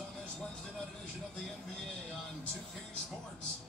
on this Wednesday night edition of the NBA on 2K Sports.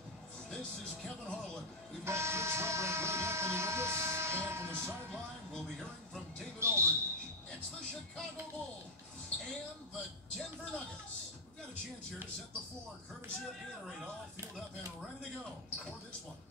This is Kevin Harlan. We've got Chris Webber and Greg Anthony with us. And from the sideline, we'll be hearing from David Aldridge. It's the Chicago Bulls and the Denver Nuggets. We've got a chance here to set the floor, courtesy of Gatorade, all filled up and ready to go for this one.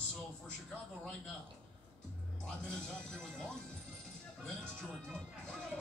So for Chicago right now, five minutes out there with Long. Then it's Jordan.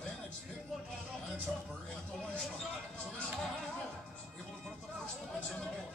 Then it's Pitt. And it's Harper in at the one spot. So the Chicago Bulls able to put up the first points on the board.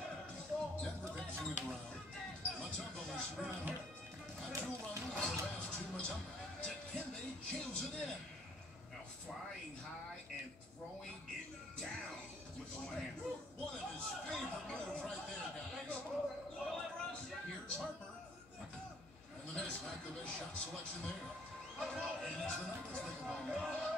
Denver pitching it around. Mutombo is on Harper. Abdul Rahman the pass to Mutombo. To Kembe, jams it in. Now flying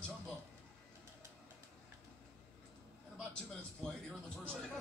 Mutombo. And about two minutes played here in the first quarter.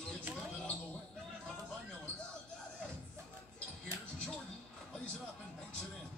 Gets Pippen on the wing. Covered by Miller. Here's Jordan. Lays it up and banks it in.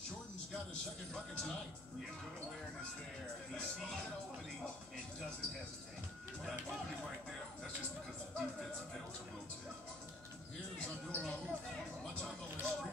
Jordan's got his second bucket tonight. Yeah, good awareness there. He sees an opening and doesn't hesitate. That opening right there, that's just because the defense failed to rotate. Here's Abdul Rauf. Three on hook. Abdul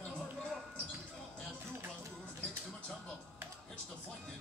It's deflected.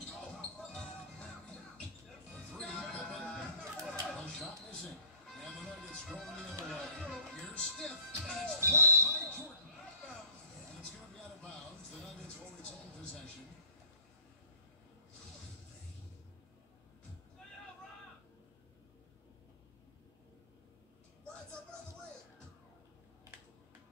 Three,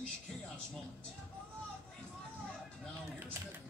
unleash chaos moment. Now here's Pippen.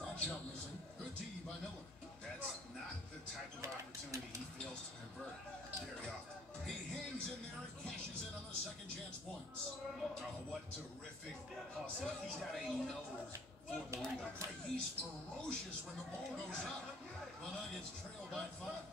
That shot missing. Good D by Miller. That's not the type of opportunity he fails to convert very often. He hangs in there and cashes in on the second chance points. Oh, what terrific hustle. He's got a nose for the rebound. He's ferocious when the ball goes up. The Nuggets trail by five.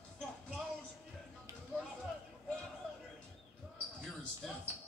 Here is Steph.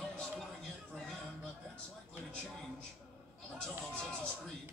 No scoring yet from him, but that's likely to change. Mutombo sets a screen.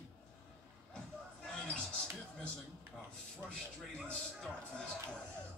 And it's Stith missing. A frustrating start to this quarter.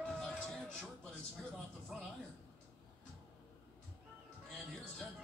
A tad short, but it's good off the front iron. And here's Denver.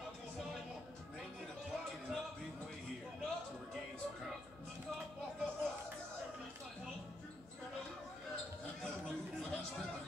They need a bucket in a big way here to regain some confidence. Rauf against Pippen.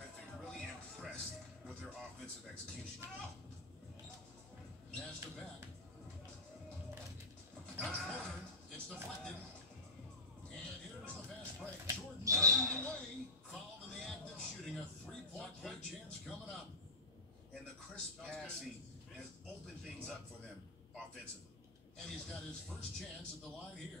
Chance at the line here.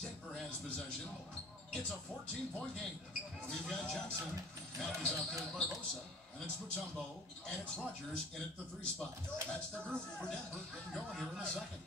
Denver has possession. It's a 14-point game. We've got Jackson, Matt is out there, Barbosa, and it's Mutombo, and it's Rogers in at the three spot. That's the group for Denver getting going here in a second.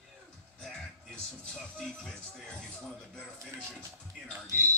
That is some tough defense there against one of the better finishers in our game.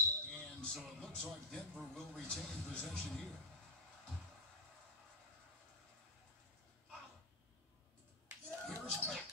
And so it looks like Denver will retain possession here. Here's Peck.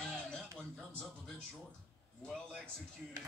And that one comes up a bit short. Well executed,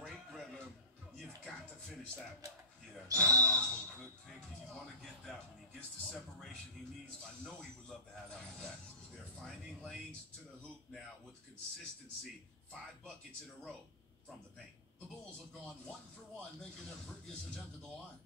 great rhythm. You've got to finish that one. Yeah, that's a good pick. And you want to get that when he gets the separation he needs. I know he would love to have that one back. They're finding lanes to the hoop now with consistency. Five buckets in a row from the paint. The Bulls have gone one for one, making their previous attempt at the line.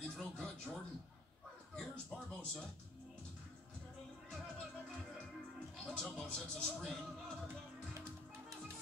Free throw good, Jordan. Here's Barbosa. Mutombo sets a screen.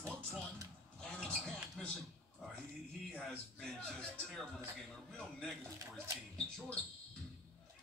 Floats one, and it's Pat missing. Uh, he, he has been just terrible this game. A real negative for his team. Jordan.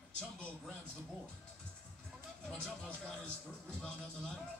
Mutombo grabs the board. Mutombo's got his third rebound on the night.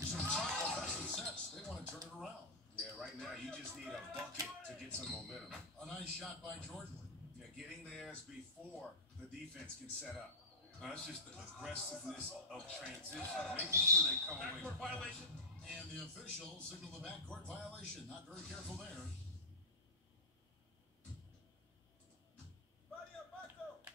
Some top offensive sets. They want to turn it around. Yeah, right now you just need a bucket to get some momentum. A nice shot by Jordan. Yeah, getting theirs before the defense can set up. Uh, that's just the aggressiveness of transition, making sure they come away. violation. And the official signaled the backcourt violation. Not very careful there.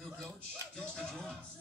Kukoc kicks to Jordan. Here's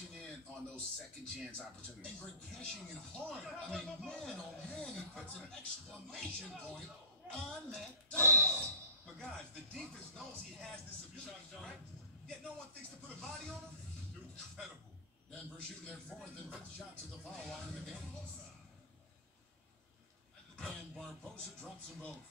cashing in on those second chance opportunities. And opportunities. Greg cashing in hard. I mean, man, oh man, he puts an exclamation point on that dunk. But guys, the defense knows he has this ability, right? Yet no one thinks to put a body on him. Incredible. Denver shooting their fourth and fifth shots at the foul line in the game. And Barbosa drops them both.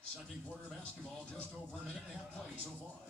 Second quarter basketball, just over a minute and a half played so far.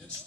It's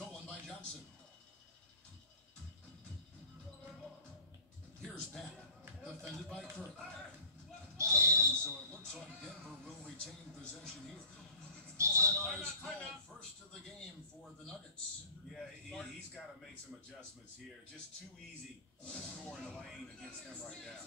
Peters back, defended by Kirk. And so it looks like Denver will retain possession here. Timeout is called first of the game for the Nuggets. Yeah, he, has got to make some adjustments here. Just too easy to score in the lane against them right now.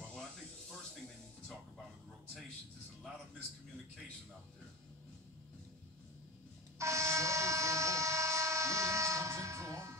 Well, well, I think the first thing they need to talk about is rotations. There's a lot of miscommunication out there. Williams comes in for long,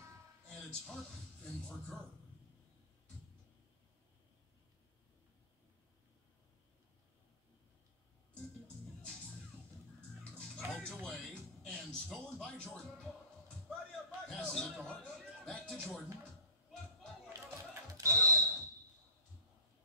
and it's Hartman in for Kirk. Poked away and stolen by Jordan. Passes it to Harper. Back to Jordan.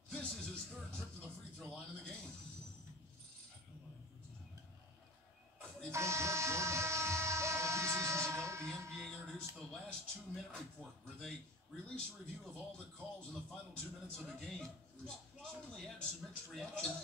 This is his third trip to the free throw line in the game. Free throw Jordan. A few seasons ago, the NBA introduced the last two-minute report, where they release a review of all the calls in the final two minutes of the game. There's certainly had some mixed reaction.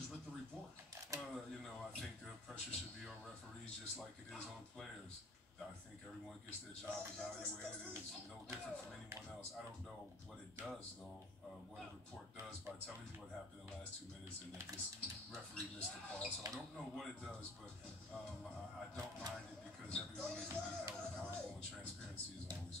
Now faces with the report? Uh, you know, I think uh, pressure should be on referees just like it is on players. I think everyone gets their job evaluated, and it's no different from anyone else. I don't know what it does, though, uh, what a report does by telling you what happened in the last two minutes and that this referee missed the call. So I don't know what it does, but um, I, I don't mind it because everyone needs to be held accountable, and transparency is always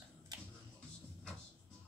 good.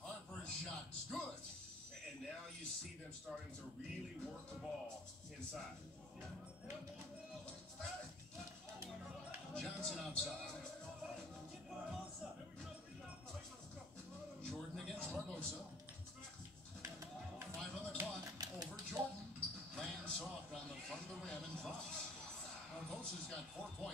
Harper's shot's good. And now you see them starting to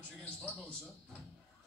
Kukoc against Barbosa.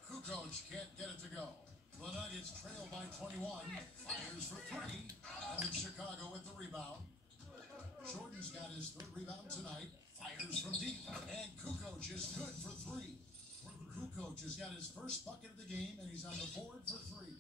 Kukoc can't get it to go. The Nuggets trail by 21. Fires for three. And it's Chicago with the rebound. Jordan's got his third rebound tonight. Fires from deep. And Kukoc is good for three. Kukoc has got his first bucket of the game, and he's on the board for three.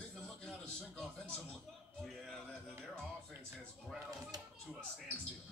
They've been looking out of sync offensively. Yeah, their offense has ground to a standstill.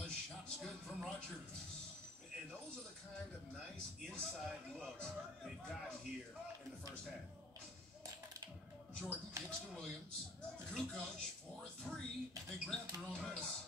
The shot's good from Rogers. Nice inside looks they've gotten here in the first half. Jordan kicks to Williams. Kukoc for three. They grab their own miss.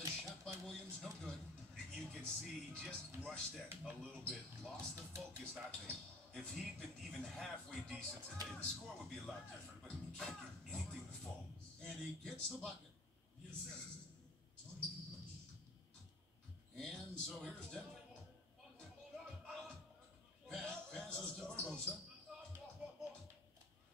The shot by Williams, no good. You can see he just rushed that a little bit, lost the focus, I think. If he'd been even halfway decent today, the score would be a lot different, but he can't get anything to fall. And he gets the bucket.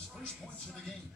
His first points of the game.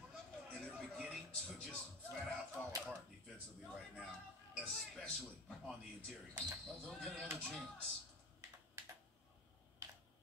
And they're beginning to just flat out fall apart defensively right now, especially on the interior. But they'll get another chance.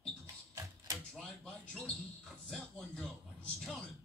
The drive by Jordan. That one goes. Counted.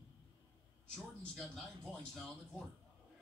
Jordan's got nine points now in the quarter.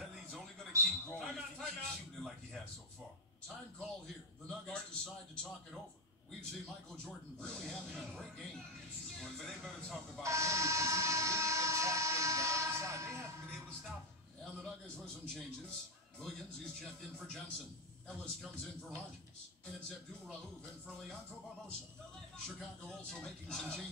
That lead's only going to keep growing if he keeps shooting it like he has so far. Time call here. The Nuggets decide to talk it over. We've seen Michael Jordan really having a great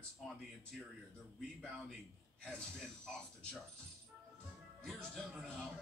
performance on the interior. The rebounding has been off the charts. Here's Denver now.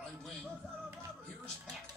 Right wing. Here's Pat.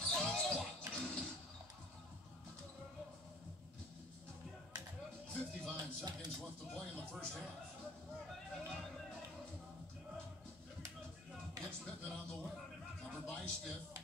Blocked. 55 seconds left to play in the first half. Gets Pippen on the wing. Covered by Stith.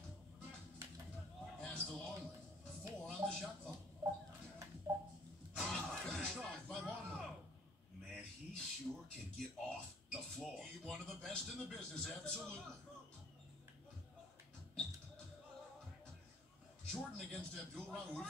Abdul Rauf.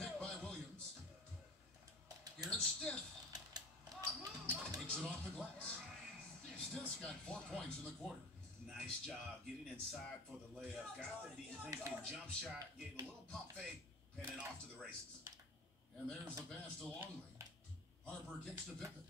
Picked by Williams. Here's Stith. Takes it off the glass. Stith's got four points in the quarter. Nice job getting inside for the layup. Got the deep thinking jump shot, gave a little pump fake, and then off to the races. And there's the pass to Longley. Harper kicks to Pippen.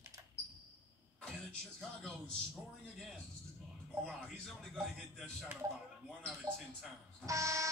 And it's Chicago scoring again. Oh, wow, he's only going to hit that shot about one out of ten times.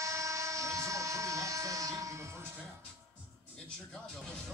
하죠.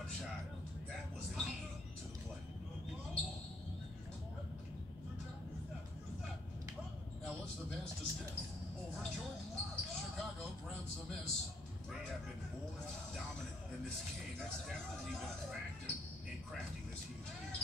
jump shot. That was the key to the play. Ellis, the pass to Smith. Over Jordan. Chicago grabs the miss. They have been more dominant in this game. That's definitely been a factor in crafting this huge lead.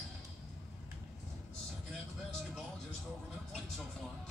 Second half of basketball, just over a minute played so far.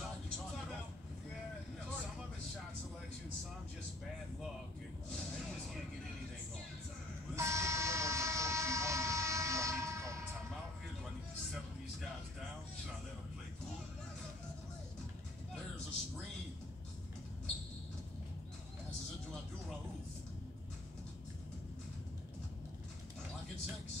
six.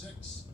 six.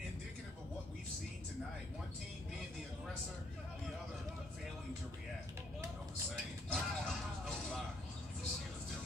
Indicative of what we've seen tonight. One team being the aggressor, the other failing to react. No. No lie. You can see it up there.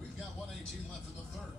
We've got 118 left in the third.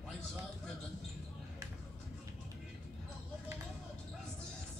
Right side, Pittman.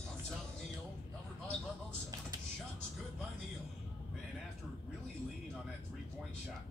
Up top, Neal. Covered by Barbosa. Shots good by Neal. And after really leaning on that three-point shot,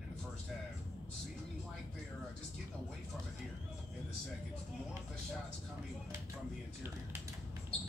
seconds. More of the shots coming from the interior.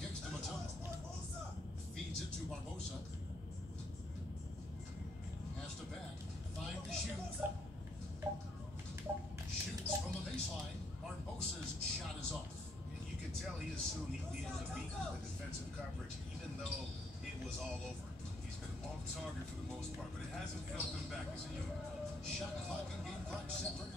Kicks to Feeds it to Barbosa.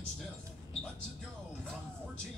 and stiff. Let's it go from 14.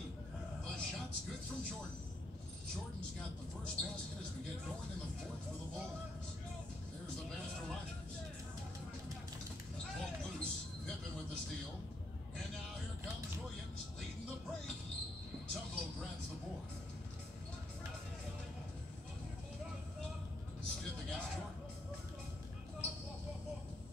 The shot's good from Jordan. Jordan's got the first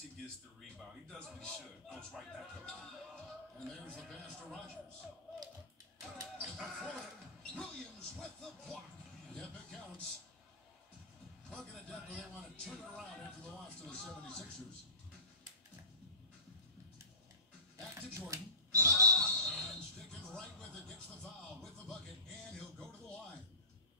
He gets the rebound. He does what he should. Goes right down.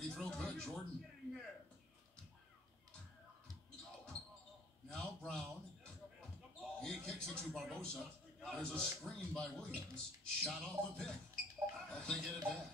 He throw good, Jordan. Now Brown. He kicks it to Barbosa. There's a screen by Williams. Shot off the pick. But they get it back.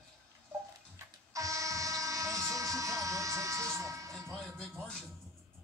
And so Chicago takes this one, and by a big margin.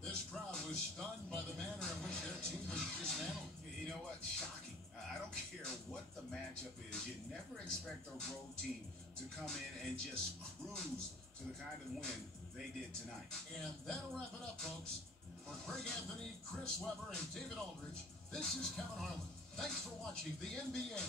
This crowd was stunned by the manner in which their team was dismantled. You know what? Shocking. I don't care what the matchup is. You never expect a road team to come in and just cruise to the kind of win they did tonight. And that'll wrap it up, folks. For Greg Anthony, Chris Webber, and David Aldridge, this is Kevin Harlan. Thanks for watching the NBA,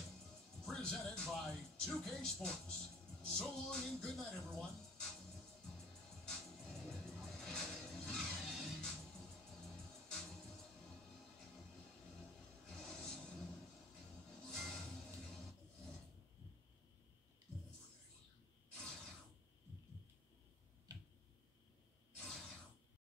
presented by 2K Sports. So long and good night, everyone.